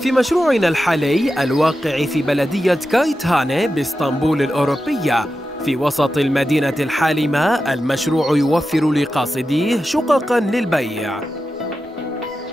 في مشروعنا الحالي الواقع في بلدية كايت هاني بإسطنبول الأوروبية. في وسط المدينة الحالمة المشروع يوفر لقاصديه شققا للبيع.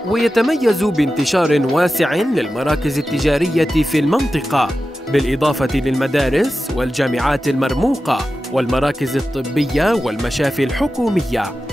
ويتميز بانتشار واسع للمراكز التجارية في المنطقة بالإضافة للمدارس والجامعات المرموقة والمراكز الطبية والمشافي الحكومية.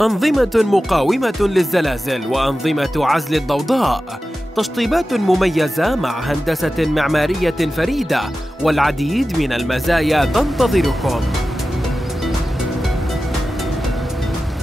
أنظمة مقاومة للزلازل وأنظمة عزل الضوضاء تشطيبات مميزة مع هندسة معمارية فريدة والعديد من المزايا تنتظركم.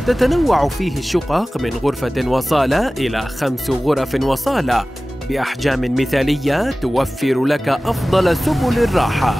تتنوع فيه الشقق من غرفة وصالة إلى خمس غرف وصالة بأحجام مثالية توفر لك أفضل سبل الراحة.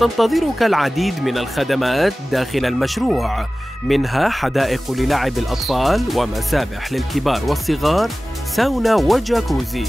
تنتظرك العديد من الخدمات داخل المشروع منها حدائق للعب الأطفال ومسابح للكبار والصغار ساونا وجاكوزي.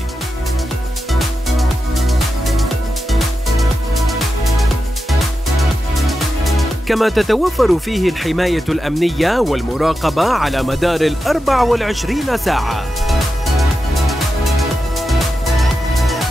كما تتوفر فيه الحماية الأمنية والمراقبة على مدار الأربع والعشرين ساعة.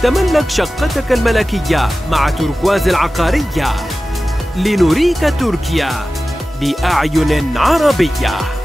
تملك شقتك الملكية مع تركواز العقارية. لنريك تركيا بأعين عربية.